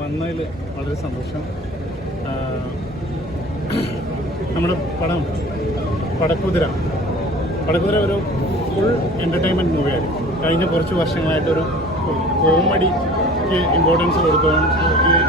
വന്നതിൽ വളരെ സന്തോഷം. നമ്മുടെ പടം പടക്കുതിര. പടക്കുതിര ഒരു ഫുൾ എന്റർടൈൻമെന്റ് മൂവിയായിരുന്നു കഴിഞ്ഞ കുറച്ച് വർഷങ്ങളായിട്ടൊരു കോമഡിക്ക് ഇമ്പോർട്ടൻസ് കൊടുത്തോണ്ട്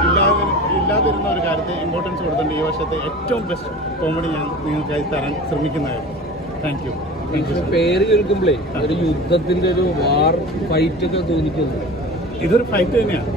ഇല്ലാതെ ഇല്ലാതിരുന്ന ഒരു കാര്യത്തെ ഇമ്പോർട്ടൻസ് കൊടുത്തുകൊണ്ട് ഈ വർഷത്തെ ഏറ്റവും ബെസ്റ്റ് കോമഡി ഞാൻ നിങ്ങൾക്കായി തരാൻ ശ്രമിക്കുന്നതായിരുന്നു. താങ്ക് യു താങ്ക് യു പേര് കേൾക്കുമ്പോഴേ ഒരു യുദ്ധത്തിന്റെ ഒരു വാർ ഫൈറ്റ് ഒക്കെ തോന്നിക്കുന്നു. ഇതൊരു ഫൈറ്റ് തന്നെയാണ്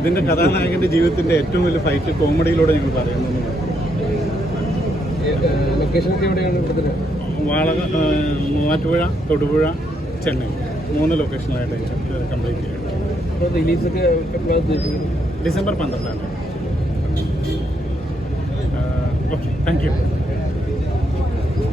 ഇതിന്റെ കഥാനായകന്റെ ജീവിതത്തിന്റെ ഏറ്റവും വലിയ ഫൈറ്റ് കോമഡിയിലൂടെ ഞങ്ങൾ പറയുന്നു വാളക മൂവാറ്റുപുഴ തൊടുപുഴ ചെന്നൈ. മൂന്ന് ലൊക്കേഷനിലായിട്ട് കംപ്ലീറ്റ് ചെയ്യും ഡിസംബർ പന്ത്രണ്ടാണ് ഓക്കെ താങ്ക് യു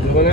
ഇപ്പോൾ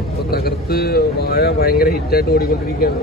ഇപ്പൊ തകർത്ത് വാഴ ഭയങ്കര ഹിറ്റായിട്ട് ഓടിക്കൊണ്ടിരിക്കുകയാണ്.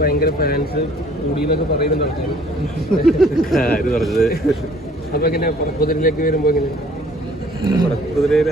ഭയങ്കര ഫാൻസ് കൂടി എന്നൊക്കെ പറയുന്നുണ്ട് ആൾക്കാർ ആര് പറഞ്ഞത്? അപ്പൊ എങ്ങനെ വരുമ്പോ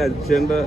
അച്ഛന്റെ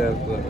ക്യാരക്ടറാണ്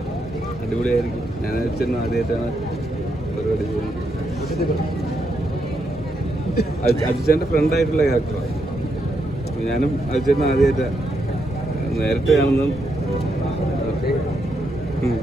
അടിപൊളിയായിരിക്കും. ഞാൻ അച്ഛനും ആദ്യമായിട്ടാണ് പരിപാടി ചെയ്യുന്നത്. അജിച്ചേന്റെ ഫ്രണ്ടായിട്ടുള്ള ക്യാരക്ടറാണ് ഞാനും അജിച്ചേട്ടനും ആദ്യമായിട്ടാണ് നേരിട്ട് കാണുന്നതും.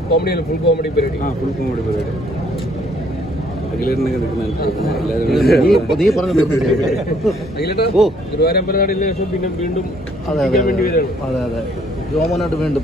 കോമഡിയാണ് ഫുൾ കോമഡി പരിപാടി ആ ഫുൾ കോമഡി പരിപാടി ശേഷം പിന്നെ വീണ്ടും അതെ അതെ അതെ. അതെ രോമനായിട്ട് വീണ്ടും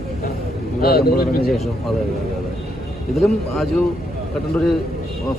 ശേഷം. അതെ അതെ അതെ അതെ. ഇതിലും ആജു കട്ടന്റെ ഒരു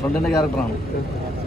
ഫ്രണ്ടിന്റെ ക്യാരക്ടറാണ്.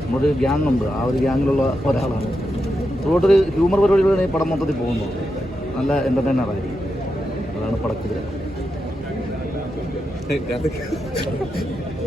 നമ്മുടെ ഒരു ഗ്യാങ് ഉണ്ട് ആ ഒരു ഗ്യാങ്ങിലുള്ള ഒരാളാണ്. ത്രൂട്ട് ഒരു ഹ്യൂമർ പരിപാടികളാണ് ഈ പടം മൊത്തത്തിൽ പോകുന്നത്. നല്ല എന്റർടൈനർ ആളായിരിക്കും അതാണ് പടക്കുതിര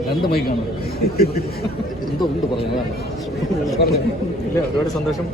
രണ്ട് മൈക്കാണ് എന്തോ ഉണ്ട് പറഞ്ഞു. ഇല്ല ഒരുപാട് സന്തോഷം.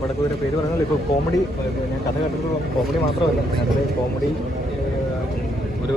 വടക്കൂരെ പേര് പറയുന്നത് ഇപ്പോൾ കോമഡി ഞാൻ കഥ കേട്ടത് കോമഡി മാത്രമല്ല. അതിൽ കോമഡി ഒരു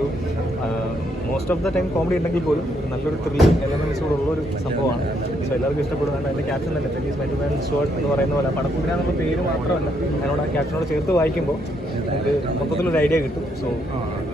most of the time comedy ഉണ്ടെങ്കിൽ പോലും നല്ലൊരു ത്രില്ലിംഗ് എലമെൻസ് കൂടെ ഉള്ള ഒരു സംഭവമാണ്. സോ എല്ലാവർക്കും ഇഷ്ടപ്പെടുന്നുണ്ട് അതിന്റെ ക്യാപ്ഷൻ തന്നെ ടെന്നീസ് മെറ്റുമാൻ സ്വേർട്ട് എന്ന് പറയുന്ന പോലെ. പടക്കുതിര പേര് മാത്രമല്ല. അതിനോട് ആ ക്യാപ്ഷനോട് ചേർത്ത് വായിക്കുമ്പോൾ നമുക്ക് മൊത്തത്തിലൊരു ഐഡിയ കിട്ടും. സോ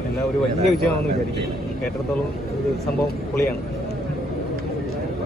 എല്ലാം ഒരു വലിയ വിജയമാണെന്ന് വിചാരിക്കും കേട്ടിടത്തോളം ഒരു സംഭവം പൊളിയാണ്.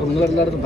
നിങ്ങളെല്ലായിടത്തും